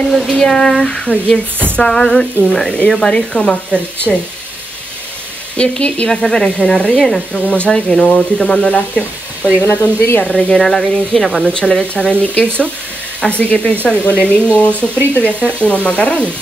Buenos días, hoy es sábado y madre yo parezco Masterchef. Y es que iba a hacer berenjenas rellenas, pero como sabéis que no estoy tomando lácteos, pues digo una tontería, rellena la berenjena para no echarle bechamel ni queso. Así que he que con el mismo sofrito voy a hacer unos macarrones.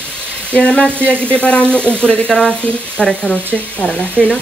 Y además estoy aquí preparando un puré de calabacín para esta noche, para la cena.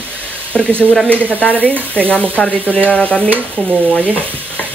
Porque seguramente esta tarde tengamos tarde tolerada también, como ayer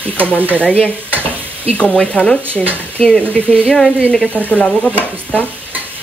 y como antes de ayer. Y como esta noche, que definitivamente tiene que estar con la boca porque está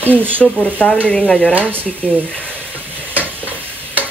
insoportable, venga a llorar, así que...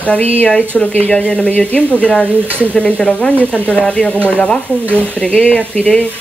David ha hecho lo que yo ayer no me dio tiempo, que era simplemente los baños, tanto el de arriba como el de abajo. Yo fregué, aspiré,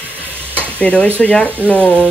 pero eso ya no...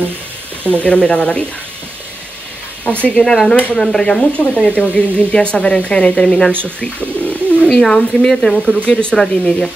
como que no me daba la vida. Así que nada, no me puedo enrollar mucho, que todavía tengo que limpiar esa berenjena y terminar el sofrito. Y a once y media tenemos peluquero y solo a 10 y media.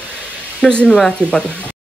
No sé si me va a dar tiempo a todo.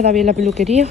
Dejado bien la peluquería.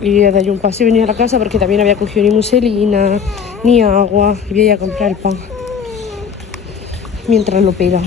Y de ahí un paso y venía a la casa porque también había cogido ni muselina, ni agua. Y voy a comprar el pan mientras lo pega.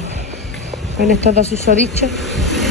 En estas dos susodichas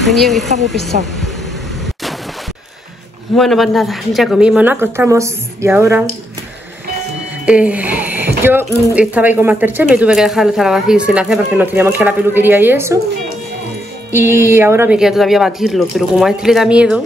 venían y está muy pesado. Bueno, pues nada, ya comimos, nos acostamos y ahora eh, yo mm, estaba ahí con Masterchef, me tuve que dejar el calabacín sin hacer porque nos teníamos que ir a la peluquería y eso. Y ahora me queda todavía batirlo, pero como a este le da miedo,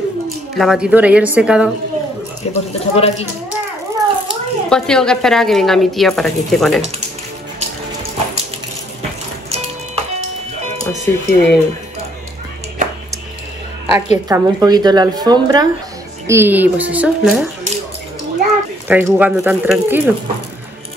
la batidora y el secador, que por está por aquí, pues tengo que esperar a que venga mi tía para que esté con él. Así que aquí estamos un poquito en la alfombra y pues eso, nada. Estáis jugando tan tranquilo,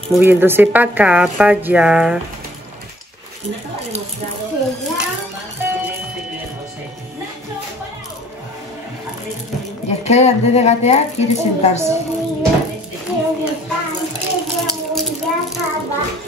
moviéndose para acá, para allá. Y es que antes de gatear quiere sentarse.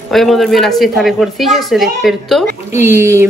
Hoy hemos dormido una siesta mejorcillo, se despertó y,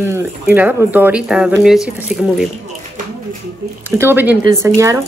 nada, pues dos horitas dormido de siesta, así que muy bien. Tengo pendiente enseñaros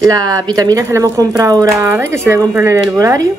las vitaminas que le hemos comprado ahora, que se le compran en el herbolario.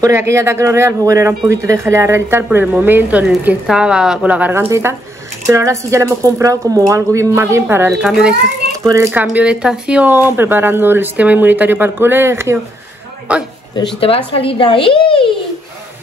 Porque aquella de Real, pues bueno, era un poquito de jalea real y tal por el momento en el que estaba con la garganta y tal. Pero ahora sí ya le hemos comprado como algo bien más bien para el cambio de por el cambio de estación, preparando el sistema inmunitario para el colegio. ¡Ay! Pero si te vas a salir de ahí,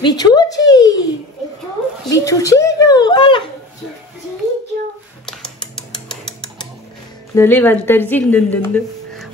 bichuchi, bichuchillo, hola. No levantarse, no, no, no.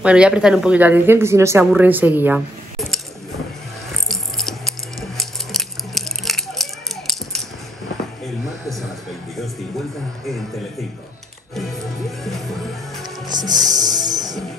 Bueno, voy a prestar un poquito de atención que si no se aburre enseguida.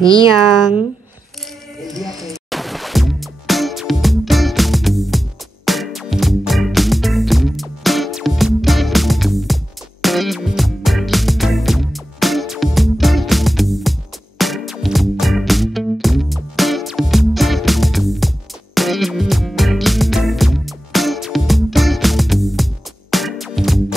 Nian.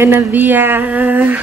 Buenos días.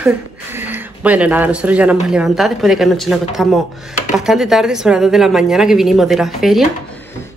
Bueno, nada, nosotros ya nos hemos levantado después de que anoche nos acostamos bastante tarde, son las 2 de la mañana que vinimos de la feria.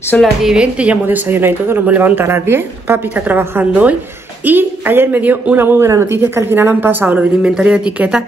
Son las 10 y 20, ya hemos desayunado y todo, nos hemos levantado a las 10. Papi está trabajando hoy. Y ayer me dio una muy buena noticia, es que al final han pasado lo del inventario de etiquetas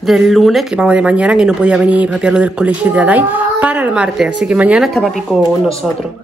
del lunes, que vamos de mañana, que no podía venir papi a lo del colegio de Adai, para el martes. Así que mañana está papi con nosotros.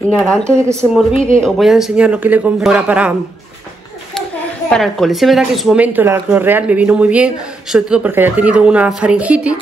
Y nada, antes de que se me olvide, os voy a enseñar lo que le compré ahora para, para el es verdad que en su momento la Real me vino muy bien, sobre todo porque haya tenido una faringitis,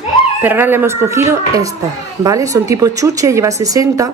pero ahora le hemos cogido esta, ¿vale? Son tipo chuche, lleva 60,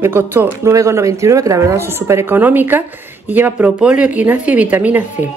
me costó 9,99, que la verdad son súper económicas, y lleva propóleo, equinacia y vitamina C.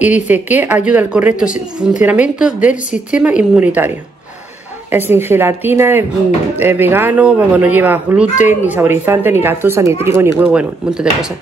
Y dice que ayuda al correcto funcionamiento del sistema inmunitario. Es sin gelatina, es, mm, es vegano, vamos, no lleva gluten, ni saborizante, ni lactosa, ni trigo, ni huevo, bueno, un montón de cosas.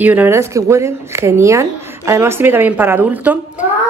Y la verdad es que huelen genial. Además sirve también para adultos.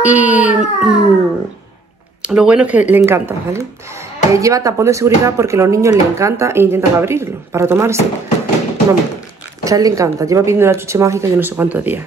Y mm, lo bueno es que le encanta, ¿vale? Eh, lleva tapón de seguridad porque a los niños le encanta e intentan abrirlo para tomarse. Vamos, a le encanta. Lleva pidiendo la chuche mágica yo no sé cuántos días.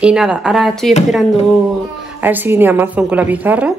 Y nada, ahora estoy esperando a ver si viene Amazon con la pizarra.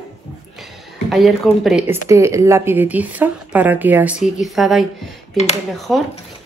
Ayer compré este lápiz de tiza para que así quizá Dai piense mejor.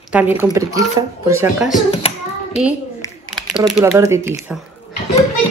También compré tiza por si acaso. Y rotulador de tiza.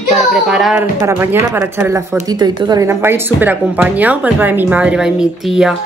Para preparar para mañana, para echarle la fotito y todo. Va a ir súper acompañado porque va a ir mi madre, va a ir mi tía.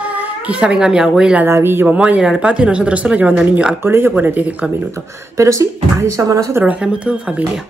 Quizá venga mi abuela, David, vamos a llenar el patio y nosotros solo llevando al niño al colegio 45 minutos. Pero sí, ahí somos nosotros, lo hacemos todo familia.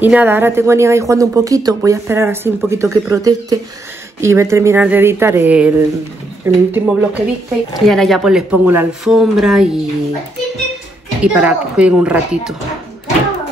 Y nada, ahora tengo a Niega ahí jugando un poquito, voy a esperar así un poquito que proteste y voy a terminar de editar el, el último blog que viste. Y ahora ya pues les pongo la alfombra y, y para que jueguen un ratito.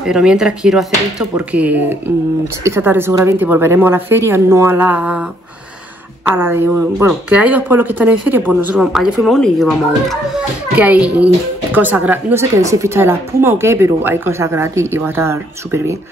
Pero mientras quiero hacer esto porque mmm, esta tarde seguramente volveremos a la feria, no a la a la de... Bueno, que hay dos pueblos que están en feria, pues nosotros ayer fuimos uno y yo vamos otro. Que hay cosas gratis, no sé qué si es fiesta de la espuma o qué, pero hay cosas gratis y va a estar súper bien.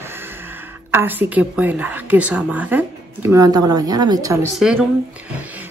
Así que pues nada, ¿qué se vamos a hacer? Yo me levanto por la mañana, me echo el serum,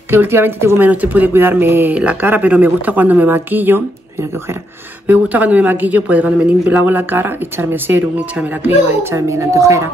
que últimamente tengo menos tiempo de cuidarme la cara, pero me gusta cuando me maquillo, mira qué me gusta cuando me maquillo, pues cuando me limpio la cara, echarme serum, echarme la crema, echarme la anteojera,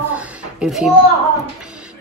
en fin.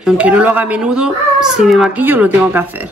Y aunque no lo haga a menudo, si me maquillo lo tengo que hacer.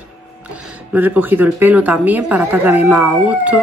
Me he recogido el pelo también para estar también más a gusto.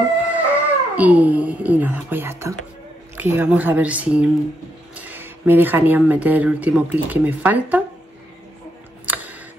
Y, nada, pues ya está. Que vamos a ver si me dejarían meter el último clic que me falta.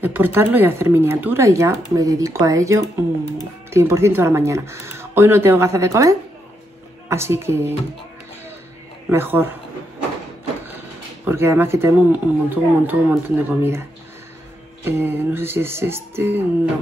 Exportarlo y hacer miniatura y ya me dedico a ello un 100% a la mañana. Hoy no tengo ganas de comer, así que mejor porque además que tenemos un montón, un montón, un montón de comida. Eh, no sé si es este, no,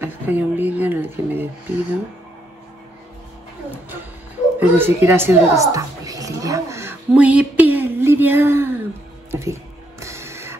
es que hay un vídeo en el que me despido. Pero ni siquiera sé dónde está. Muy bien, Lidia. Muy bien, Lidia. En fin.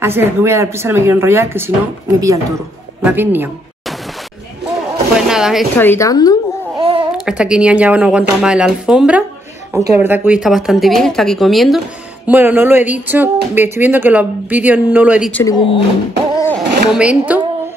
Así es, me voy a dar prisa, no me quiero enrollar, que si no me pilla el toro. Más bien. Pues nada, estoy editando. Hasta que Nian ya no aguanta más la alfombra. Aunque la verdad que hoy está bastante bien, está aquí comiendo. Bueno, no lo he dicho. Estoy viendo que los vídeos no lo he dicho en ningún momento.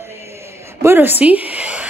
Bueno, sí.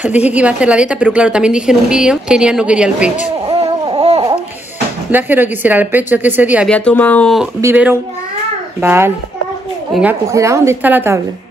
Dije que iba a hacer la dieta, pero claro, también dije en un vídeo que Nian no quería el pecho. No que no quisiera el pecho, es que ese día había tomado biberón. Vale. Venga, cogida. ¿Dónde está la tablet?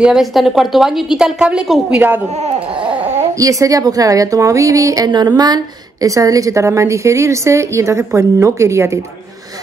Mira a ver si está en el cuarto baño y quita el cable con cuidado. Y ese día, pues claro, había tomado bibi, es normal. Esa leche tarda más en digerirse y entonces pues no quería teta.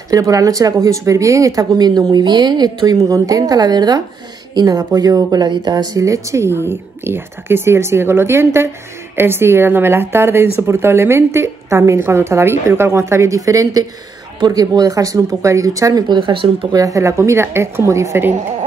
Pero por la noche la cogió súper bien, está comiendo muy bien, estoy muy contenta, la verdad. Y nada, apoyo con la dieta sin leche y, y ya está. Que sí, él sigue con los dientes, él sigue dándome las tardes insoportablemente, también cuando está David, pero claro, cuando está bien diferente, porque puedo dejárselo un poco de ducharme, puedo dejárselo un poco de hacer la comida, es como diferente.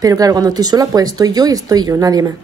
Pero claro, cuando estoy sola, pues estoy yo y estoy yo, nadie más.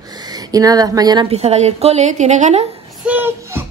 Y nada, mañana empieza a dar el cole, ¿tienes ganas? Sí,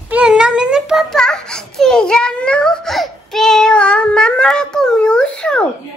pero no me de papá, si ya no, pero mamá lo curioso.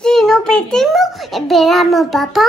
Si no pedimos, esperamos papá.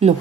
No.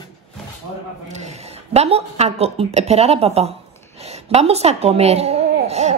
Vamos a esperar a papá. Vamos a comer.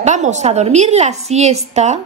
Vamos a dormir la siesta.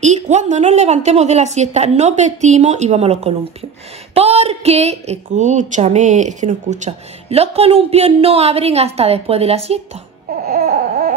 Y cuando nos levantemos de la siesta, nos vestimos y vamos a los columpios. Porque, escúchame, es que no escucha. Los columpios no abren hasta después de la siesta.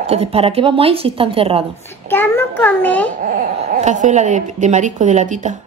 Entonces, ¿para qué vamos a ir si están cerrados? ¿Qué vamos a comer? Cazuela de, de marisco de latita.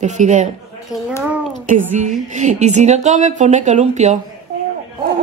De fideo. Que no. Que sí. Y si no comes, pues no hay columpio.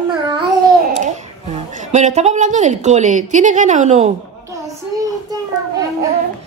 Madre. Bueno, estamos hablando del cole. ¿Tienes ganas o no? Que sí, tengo ganas.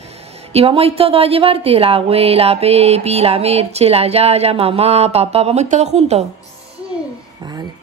Y vamos a ir todos a llevarte la abuela, Pepi, la Merche, la Yaya, mamá, papá. ¿Vamos a ir todos juntos? Sí. Vale.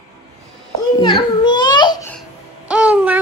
En la miel, en la.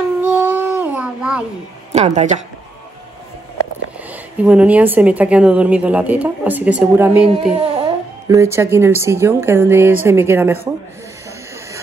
Anda, ya. Y bueno, Nian se me está quedando dormido en la teta, así que seguramente lo eche aquí en el sillón, que es donde se me queda mejor,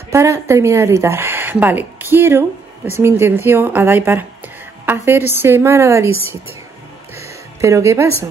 para terminar de editar. Vale, quiero, es mi intención, a Daipar, hacer semana de Alisete. Pero ¿qué pasa?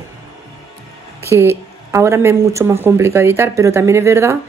Que ahora me es mucho más complicado editar, pero también es verdad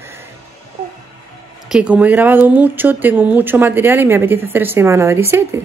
que como he grabado mucho, tengo mucho material y me apetece hacer semana de Alisete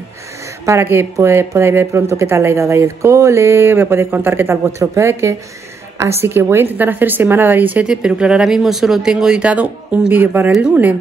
para que pues, podáis ver pronto qué tal la ida ahí el cole, me podéis contar qué tal vuestro peque. Así que voy a intentar hacer semana de Arisete, pero claro, ahora mismo solo tengo editado un vídeo para el lunes.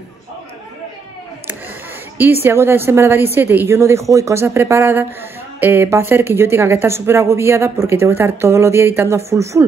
Y si hago de semana de Arisete y yo no dejo hoy cosas preparadas, eh, va a hacer que yo tenga que estar súper agobiada porque tengo que estar todos los días editando a full full.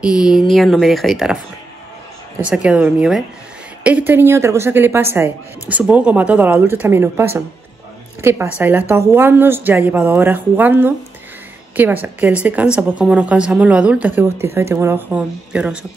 Y Nian no me deja editar a full. Ya se ha quedado dormido, ¿ves? Este niño, otra cosa que le pasa es, supongo como a todos los adultos también nos pasa, ¿Qué pasa? Él ha estado jugando, ya ha llevado horas jugando. ¿Qué pasa? Que él se cansa, pues como nos cansamos los adultos, que bostizo y tengo los ojos llorosos.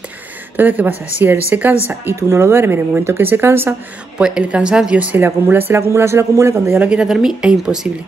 Entonces, ¿qué pasa? Si él se cansa y tú no lo duermes en el momento que se cansa, pues el cansancio se le acumula, se le acumula, se le acumula y cuando ya lo quieres dormir es imposible.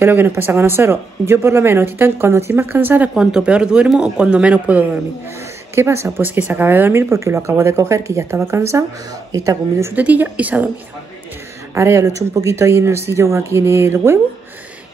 ¿Qué es lo que nos pasa con nosotros? Yo por lo menos, cuando estoy más cansada cuanto peor duermo o cuando menos puedo dormir. ¿Qué pasa? Pues que se acaba de dormir porque lo acabo de coger, que ya estaba cansado, y está comiendo su tetilla y se ha dormido. Ahora ya lo echo un poquito ahí en el sillón, aquí en el huevo.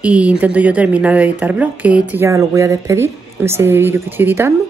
Y intento yo terminar de editar blog, que este ya lo voy a despedir, ese vídeo que estoy editando.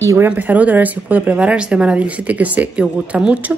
Y voy a empezar otro, a ver si os puedo preparar semana 17, que sé que os gusta mucho.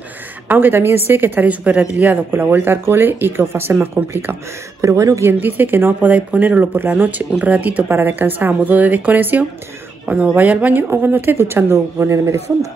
Aunque también sé que estaréis súper retiliados con la vuelta al cole y que os va a ser más complicado. Pero bueno, quien dice que no os podáis ponerlo por la noche un ratito para descansar a modo de desconexión, cuando vaya al baño o cuando estéis duchando ponerme de fondo.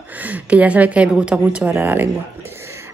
Que ya sabéis que a mí me gusta mucho para la lengua.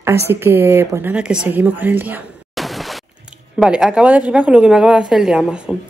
Así que, pues nada, que seguimos con el día. Vale, acabo de flipar con lo que me acaba de hacer el de Amazon.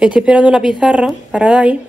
Estoy esperando una pizarra para Dai.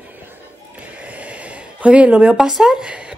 Pues bien, lo veo pasar.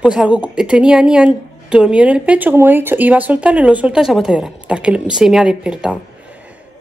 Pues algo tenía Nian dormido en el pecho, como he dicho. Iba a soltarlo y lo suelta y se ha puesto a llorar. Que se me ha despertado.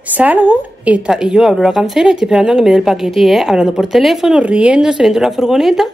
Salgo y, está, y yo abro la cancela y estoy esperando a que me dé el paquete, ¿eh? hablando por teléfono, riéndose dentro de la furgoneta.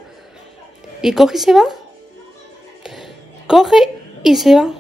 Y coge y se va. Coge y se va.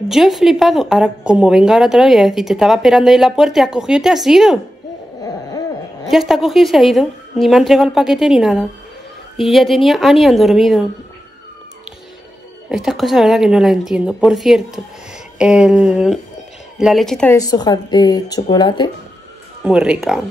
Yo he flipado. Ahora, como venga ahora otra vez, voy a decir, te estaba esperando ahí en la puerta, y has cogido y te has ido. Ya está cogido y se ha ido. Ni me ha entregado el paquete ni nada. Y ya tenía a han dormido. Estas cosas, verdad, que no las entiendo. Por cierto, la leche está de soja de chocolate, muy rica.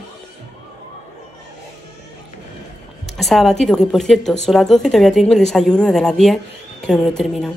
Se ha batido, que por cierto, son las 12 y todavía tengo el desayuno desde las 10, que no me lo he terminado.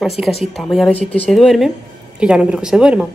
Así que así estamos. Y a ver si este se duerme. Que ya no creo que se duerma.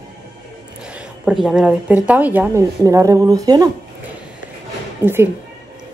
Porque ya me lo ha despertado y ya me, lo ha revolucionado. En fin.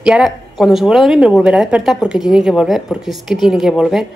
Y ahora, cuando se vuelva a dormir, me volverá a despertar porque tiene que volver. Porque es que tiene que volver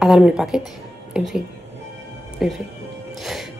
a darme el paquete. En fin. En fin.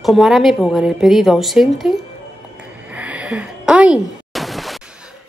Como ahora me pongan el pedido ausente. ¡Ay!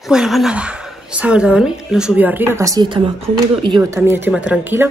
Bueno, pues nada. Se ha vuelto a dormir. Lo subió arriba, casi está más cómodo. Y yo también estoy más tranquila.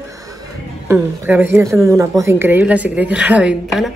Mm, la vecina está dando una voz increíble, así que le cierro la ventana.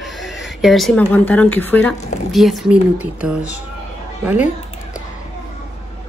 Y a ver si me aguantaron que fuera 10 minutitos. ¿Vale?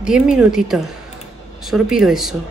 10 minutitos. Solo pido eso.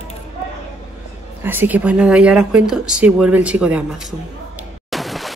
Así que pues nada, y ahora os cuento si vuelve el chico de Amazon.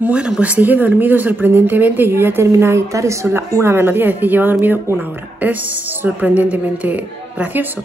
Bueno, pues sigue dormido sorprendentemente. Yo ya terminé de editar son las una menos 10, es decir, lleva dormido una hora. Es sorprendentemente gracioso.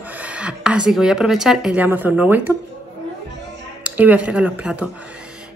Así que voy a aprovechar, el de Amazon no ha vuelto y voy a fregar los platos.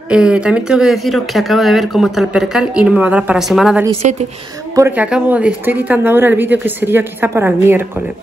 Eh, también tengo que deciros que acabo de ver cómo está el percal y no me va a dar para semana de Alisete porque acabo de, estoy editando ahora el vídeo que sería quizá para el miércoles.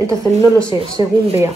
Entonces no lo sé, según vea.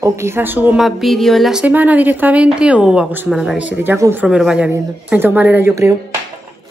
O quizás subo más vídeos en la semana directamente o hago semana de Alisete, ya conforme lo vaya viendo. De todas maneras yo creo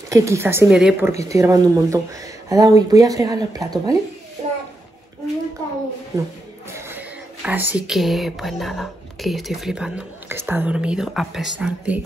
que quizás sí me dé porque estoy grabando un montón. Ahora voy a fregar los platos, ¿vale? No. Así que pues nada, que estoy flipando que está dormido a pesar de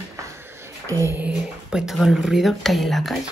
eh, pues todos los ruidos que hay en la calle.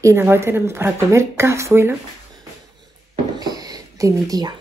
Y nada, hoy tenemos para comer cazuela de mi tía.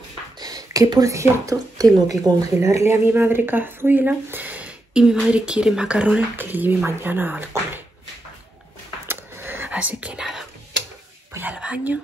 Que por cierto, tengo que congelarle a mi madre cazuela y mi madre quiere macarrones que le lleve mañana al cole. Así que nada, voy al baño,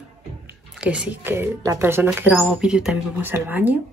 que sí, que las personas que grabamos vídeos también vamos al baño.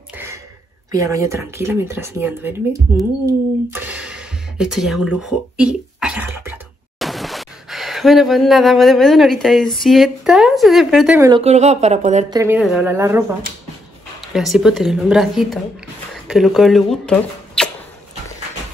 Voy al baño tranquila mientras niña duerme. Mm. Esto ya es un lujo. Y a fregar los platos. Bueno, pues nada, pues después de una horita de siesta, se despierta y me lo he colgado para poder terminar de doblar la ropa. Y así pues tenerlo en bracito, que es lo que a le gusta.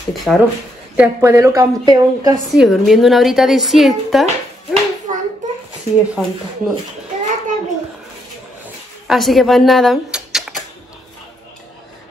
Y claro, después de lo campeón que durmiendo una horita de siesta, Elefante, sí es Fanta. no. Así que pues nada,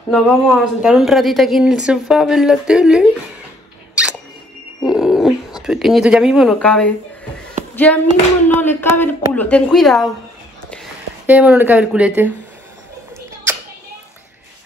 nos vamos a sentar un ratito aquí en el sofá a ver la tele. Mm, pequeñito, ya mismo no cabe. Ya mismo no le cabe el culo. Ten cuidado. Ya mismo no le cabe el culete.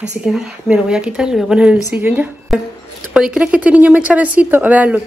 Así que nada, me lo voy a quitar y lo voy a poner en el sillón ya. ¿Podéis creer que este niño me echa besitos? A verlo.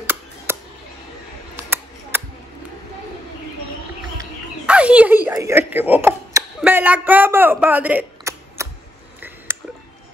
¡Ay, ay, ay, ay, qué boca! ¡Me la como, madre!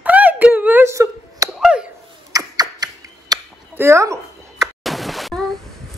¡Ay, qué beso! ¡Ay! ¡Te amo!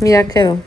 Mira quedó.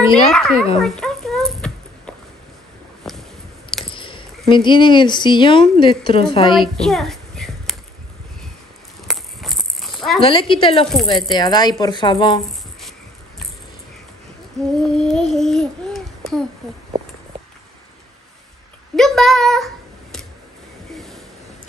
Mira quedó. Me tienen el sillón destrozadico. No le quites los juguetes a Dai, por favor.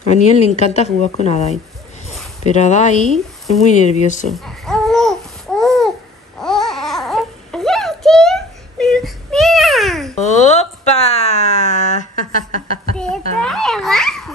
A Niel le encanta jugar con Adai. Pero Adai es muy nervioso. Mira, ¡Opa! te trae abajo.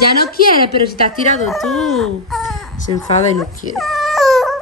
Ya no quiere, pero si te has tirado tú. Se enfada y no quiere.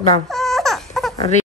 Vamos. Arriba.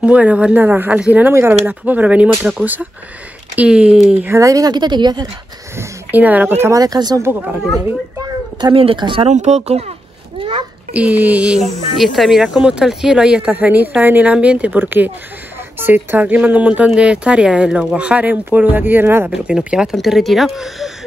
Bueno, pues nada, al final no hemos ido a lo de las pumas, pero venimos a otra cosa. Y Adai, venga, quítate que voy a cerrar. Y nada, nos acostamos a descansar un poco para que también descansara un poco. Y, y está, mirad cómo está el cielo, ahí está ceniza en el ambiente porque se está quemando un montón de hectáreas en los Guajares, un pueblo de aquí de Granada, pero que nos pilla bastante retirado.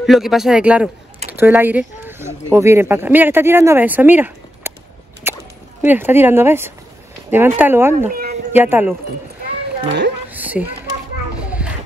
Lo que pasa es que, claro, todo el aire pues viene para acá. Mira que está tirando besos, mira. Mira, está tirando besos. Levántalo, anda. Y átalo. Sí.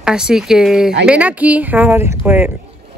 Así que ven aquí. Ah, vale, pues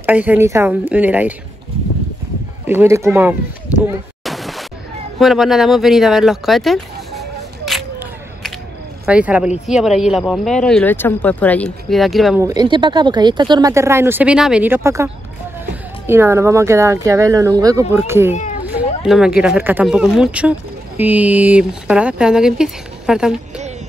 hay ceniza en el aire. Y huele como humo. Bueno, pues nada, hemos venido a ver los cohetes. Ahí está la policía, por allí los bomberos y lo echan pues por allí. Y de aquí lo vemos. Vente para acá porque ahí está torma aterrada y no se ve nada, veniros para acá. Y nada, nos vamos a quedar aquí a verlo en un hueco porque no me quiero acercar tampoco mucho. Y para nada, esperando a que empiece. Faltan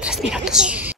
tres minutos.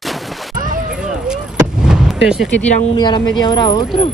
Pero si es que tiran uno y a la media hora otro.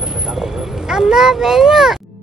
Mamá, ven.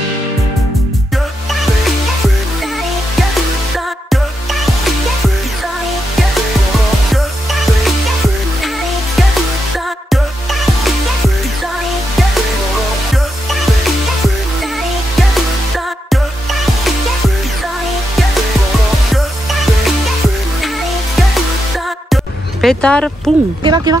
¡Pum! ¿Qué va, qué va?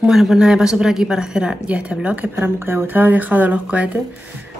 Bueno, pues nada, me paso por aquí para hacer ya este vlog, que esperamos que os haya gustado. He dejado los cohetes.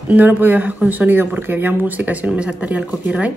No lo he podido dejar con sonido porque había música y si no me saltaría el copyright.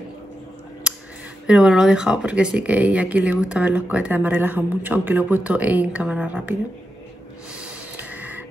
Pero bueno, lo he dejado porque sí que a quien le gusta ver los cohetes me relaja mucho, aunque lo he puesto en cámara rápida.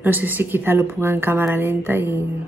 No sé si quizás lo ponga en cámara lenta y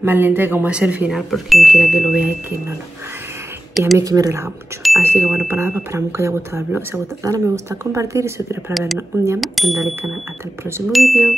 más lenta como es el final, porque quien quiera que lo vea es que no, no y a mí aquí me relaja mucho. Así que bueno, para nada, pues esperamos que haya gustado el vlog. Si os ha gustado, dale me gusta, compartir y si os quieres para vernos un día más, pues en canal. Hasta el próximo vídeo.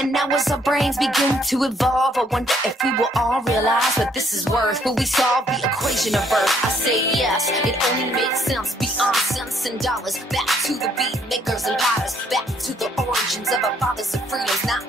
And now as our brains begin to evolve, I wonder if we will all realize what this is worth. Will we solve the equation of birth? I say yes, it only makes sense beyond cents and dollars. Back to the beat makers and potters, back to the origins of our fathers and freedoms. Not